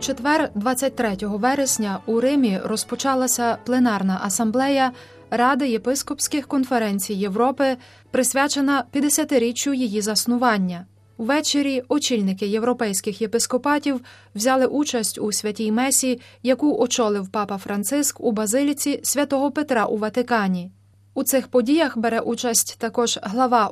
четвер, 23 вересня, у Римі розпочалася пленарна асамблея Ради єпископських конференцій Європи, присвячена 50-річчю її заснування. Увечері очільники європейських єпископатів взяли участь у святій месі, яку очолив папа Франциск у базиліці святого Петра у Ватикані. У цих подіях бере участь також глава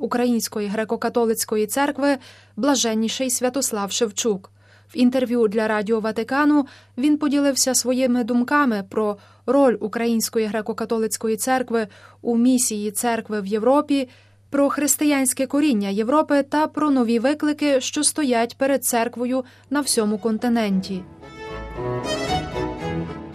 Української греко-католицької церкви, блаженніший Святослав Шевчук. В інтерв'ю для Радіо Ватикану він поділився своїми думками про роль Української греко-католицької церкви у місії церкви в Європі, про християнське коріння Європи та про нові виклики, що стоять перед церквою на всьому континенті.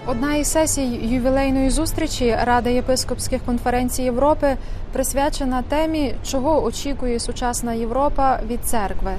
Одна із сесій ювілейної зустрічі Ради єпископських конференцій Європи присвячена темі, чого очікує сучасна Європа від церкви.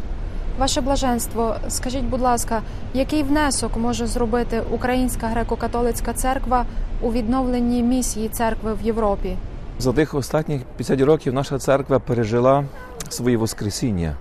Ваше блаженство, скажіть, будь ласка, який внесок може зробити Українська греко-католицька церква у відновленні місії церкви в Європі? За тих останніх 50 років наша церква пережила своє Воскресіння.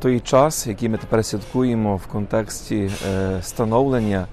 Той час, який ми тепер святкуємо в контексті е, становлення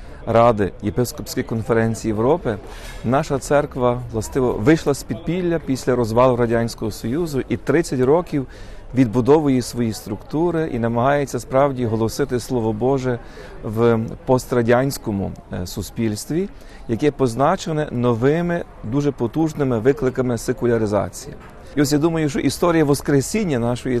Ради єпископської конференції Європи, наша церква властиво вийшла з підпілля після розвалу радянського союзу і 30 років відбудовує свої структури і намагається справді голосити слово Боже в пострадянському е, суспільстві, яке позначене новими дуже потужними викликами секуляризації. І ось я думаю, що історія Воскресіння нашої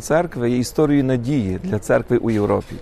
церкви є історією надії для церкви у Європі,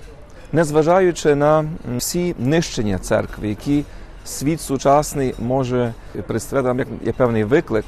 незважаючи на всі нищення церкви, які світ сучасний може представляти нам як певний виклик.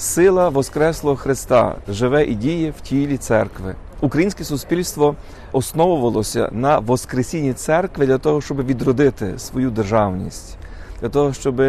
Сила Воскреслого Христа живе і діє в тілі церкви. Українське суспільство основувалося на Воскресінні церкви для того, щоб відродити свою державність, для того, щоб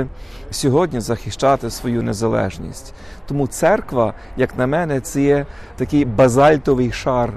сьогодні захищати свою незалежність. Тому церква, як на мене, це є такий базальтовий шар,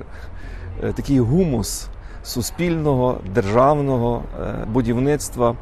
е, такий гумус суспільного державного е, будівництва.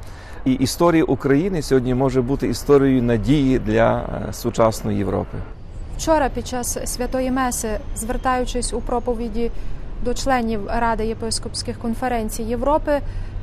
І історія України сьогодні може бути історією надії для е, сучасної Європи. Вчора, під час святої Меси, звертаючись у проповіді до членів Ради єпископських конференцій Європи,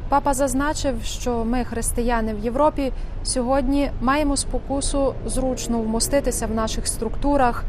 папа зазначив, що ми, християни в Європі, сьогодні маємо спокусу зручно вмоститися в наших структурах,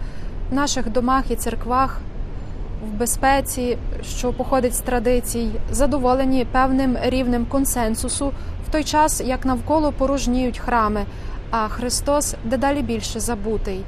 в наших домах і церквах. В безпеці, що походить з традицій, задоволені певним рівнем консенсусу в той час, як навколо порожніють храми, а Христос дедалі більше забутий.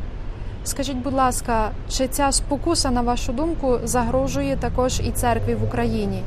Скажіть, будь ласка, чи ця спокуса, на вашу думку, загрожує також і церкві в Україні?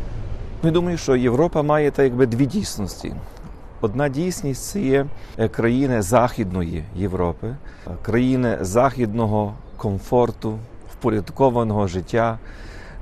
Я думаю, що Європа має так якби дві дійсності. Одна дійсність це є е, країни Західної Європи, е, країни західного комфорту, впорядкованого життя,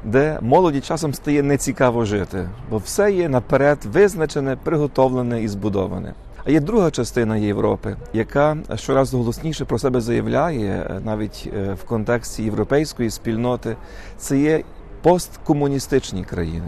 де молоді часом стає нецікаво жити, бо все є наперед визначене, приготовлене і збудоване. А є друга частина Європи, яка щораз голосніше про себе заявляє, навіть е, в контексті європейської спільноти, це є посткомуністичні країни.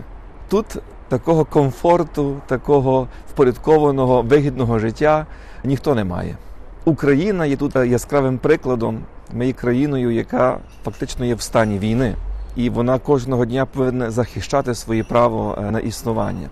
Тут такого комфорту, такого впорядкованого вигідного життя ніхто не має. Україна є тут яскравим прикладом. Ми є країною, яка фактично є в стані війни і вона кожного дня повинна захищати своє право е, на існування.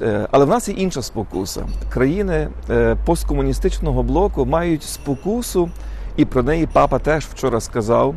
Е, але в нас є інша спокуса. Країни е, посткомуністичного блоку мають спокусу, і про неї папа теж вчора сказав: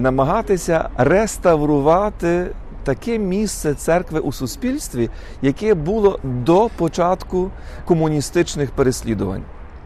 намагатися реставрувати таке місце церкви у суспільстві, яке було до початку комуністичних переслідувань.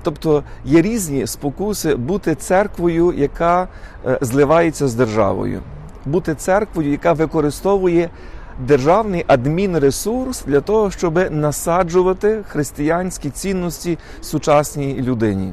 Тобто є різні спокуси бути церквою, яка зливається з державою бути церквою, яка використовує державний адмінресурс для того, щоб насаджувати християнські цінності сучасній людині.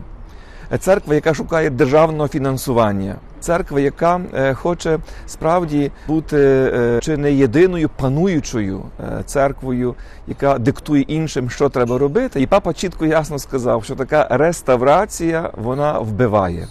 Церква, яка шукає державного фінансування, церква, яка е, хоче справді бути е, чи не єдиною пануючою е, церквою, яка диктує іншим, що треба робити. І папа чітко ясно сказав, що така реставрація вона вбиває.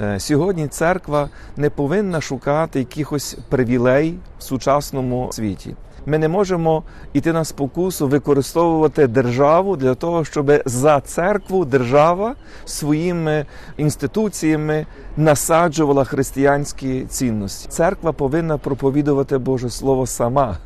Е, сьогодні церква не повинна шукати якихось привілей в сучасному світі. Ми не можемо йти на спокусу використовувати державу для того, щоб за церкву держава своїми інституціями насаджувала християнські цінності. Церква повинна проповідувати Боже Слово сама.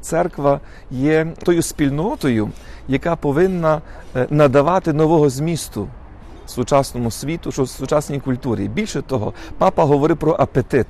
церква є тою спільнотою, яка повинна е, надавати нового змісту сучасному світу, що сучасній культурі. Більше того, папа говорив про апетит,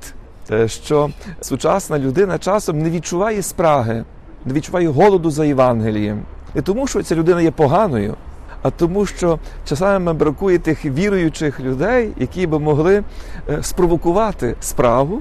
що сучасна людина часом не відчуває спраги, не відчуває голоду за Євангелієм. Не тому, що ця людина є поганою, а тому, що часами бракує тих віруючих людей, які би могли е, спровокувати справу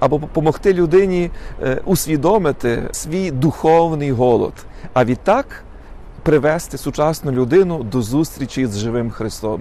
або допомогти людині е, усвідомити свій духовний голод, а відтак привести сучасну людину до зустрічі з живим Христом.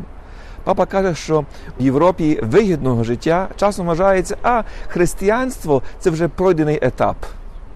Папа каже, що в Європі вигідного життя часом вважається, а християнство це вже пройдений етап.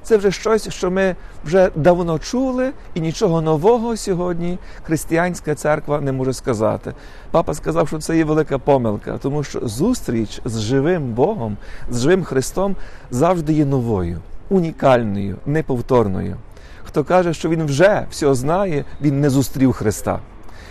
Це вже щось, що ми вже давно чули, і нічого нового сьогодні християнська церква не може сказати. Папа сказав, що це є велика помилка, тому що зустріч з живим Богом, з живим Христом завжди є новою, унікальною, неповторною. Хто каже, що він вже все знає, він не зустрів Христа.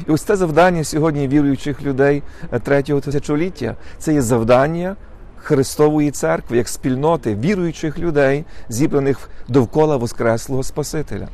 І ось це завдання сьогодні віруючих людей третього тисячоліття. Це є завдання Христової церкви як спільноти віруючих людей, зібраних довкола Воскреслого Спасителя.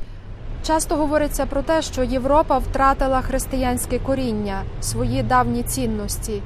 Часто говориться про те, що Європа втратила християнське коріння, свої давні цінності.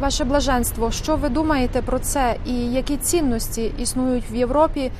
Ваше блаженство, що ви думаєте про це, і які цінності існують в Європі,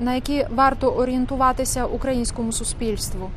на які варто орієнтуватися українському суспільству?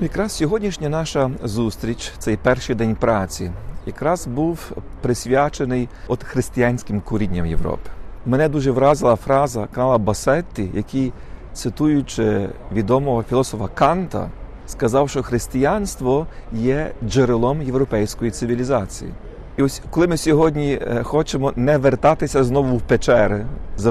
Якраз сьогоднішня наша зустріч, цей перший день праці, якраз був присвячений от християнським корінням Європи. Мене дуже вразила фраза Кала Басетті, який, цитуючи відомого філософа Канта, сказав, що християнство є джерелом європейської цивілізації. І ось коли ми сьогодні е, хочемо не вертатися знову в печери, за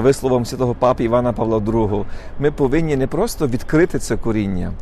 висловом святого папи Івана Павла II, ми повинні не просто відкрити це коріння,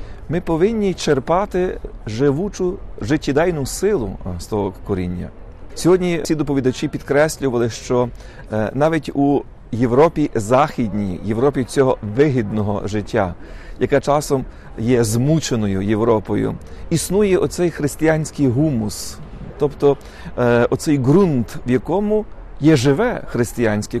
ми повинні черпати живучу життєдайну силу з того коріння. Сьогодні ці доповідачі підкреслювали, що е, навіть у Європі західній, Європі цього вигідного життя, яка часом є змученою Європою, існує оцей християнський гумус, тобто е, оцей ґрунт, в якому є живе християнське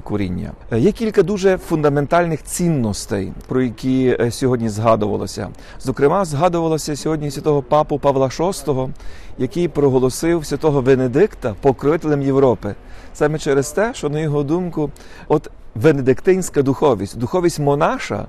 коріння. Е, є кілька дуже фундаментальних цінностей, про які е, сьогодні згадувалося. Зокрема, згадувалося сьогодні святого папу Павла VI, який проголосив святого Венедикта покровителем Європи. Саме через те, що на його думку, от венедиктинська духовість, духовість монаша.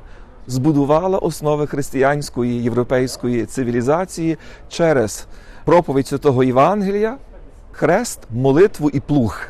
Збудувала основи християнської європейської цивілізації через проповідь святого Євангелія, хрест, молитву і плуг.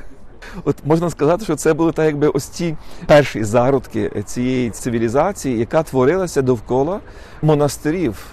От можна сказати, що це були так, якби ось ці перші зародки цієї цивілізації, яка творилася довкола монастирів.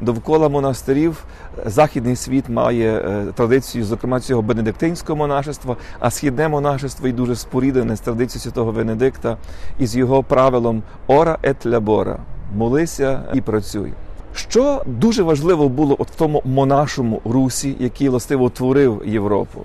Довкола монастирів західний світ має е, традицію, зокрема цього бенедиктинського монашества, а східне монашество і дуже споріднене з традицією святого Венедикта і з його правилом ора ет лабора молися і працюй. Що дуже важливо було от в тому монашому русі, який властиво творив Європу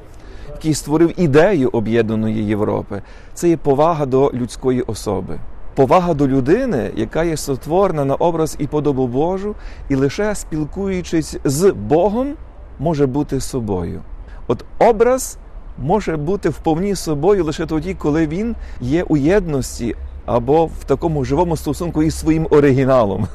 який створив ідею об'єднаної Європи, це є повага до людської особи. Повага до людини, яка є сотворена на образ і подобу Божу, і лише спілкуючись з Богом, може бути собою. От образ може бути вповні собою лише тоді, коли він є у єдності або в такому живому стосунку із своїм оригіналом.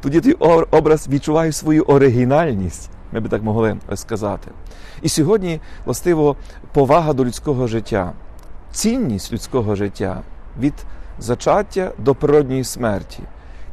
Тоді той образ відчуває свою оригінальність ми би так могли сказати. І сьогодні, властиво, повага до людського життя, цінність людського життя від зачаття до природньої смерті,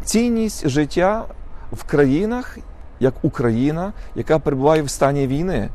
цінність життя в країнах, як Україна, яка перебуває в стані війни.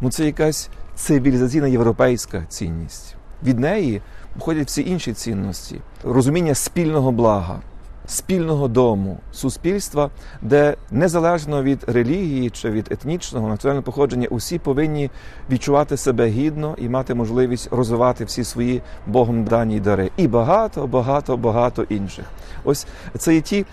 Ну це якась цивілізаційна європейська цінність. Від неї входять всі інші цінності, розуміння спільного блага спільного дому, суспільства, де незалежно від релігії чи від етнічного національного походження, усі повинні відчувати себе гідно і мати можливість розвивати всі свої Богом дані дари. І багато, багато, багато інших. Ось це є ті.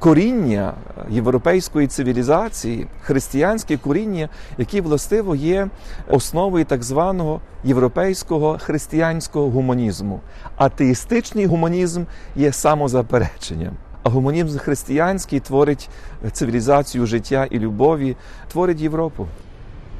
Коріння європейської цивілізації, християнське коріння, які властиво є основою так званого європейського християнського гуманізму. Атеїстичний гуманізм є самозапереченням. А гуманізм християнський творить цивілізацію життя і любові, творить Європу.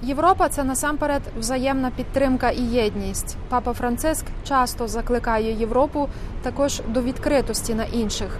Європа це насамперед взаємна підтримка і єдність. Папа Франциск часто закликає Європу також до відкритості на інших.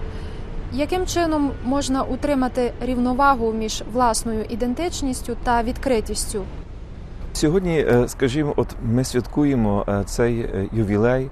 Яким чином можна утримати рівновагу між власною ідентичністю та відкритістю? Сьогодні, е, скажімо, от ми святкуємо е, цей е, ювілей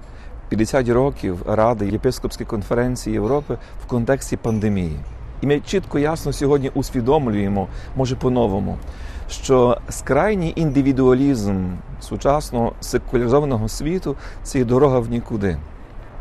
50 років Ради Єпископської конференції Європи в контексті пандемії. І ми чітко ясно сьогодні усвідомлюємо, може по-новому, що скрайній індивідуалізм сучасного секуляризованого світу це є дорога в нікуди.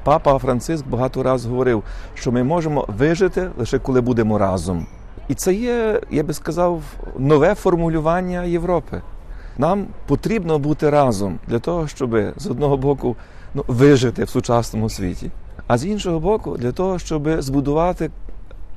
Папа Франциск багато разів говорив, що ми можемо вижити лише коли будемо разом. І це є, я би сказав, нове формулювання Європи. Нам потрібно бути разом для того, щоб з одного боку ну, вижити в сучасному світі, а з іншого боку, для того, щоб збудувати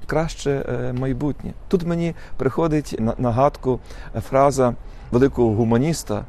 краще е, майбутнє. Тут мені приходить на нагадку фраза великого гуманіста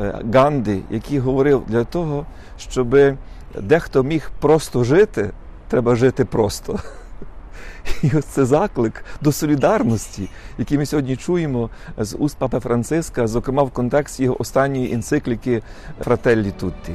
е, Ганди, який говорив для того, щоб дехто міг просто жити, треба жити просто. І ось це заклик до солідарності, який ми сьогодні чуємо з уст Папи Франциска, зокрема в контексті його останньої енцикліки Фрателлі Тутті.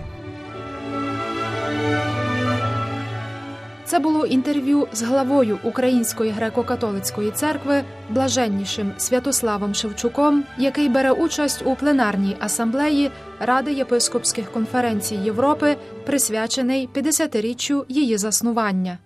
Це було інтерв'ю з главою Української греко-католицької церкви, блаженнішим Святославом Шевчуком, який бере участь у пленарній асамблеї Ради єпископських конференцій Європи, присвячений 50-річчю її заснування.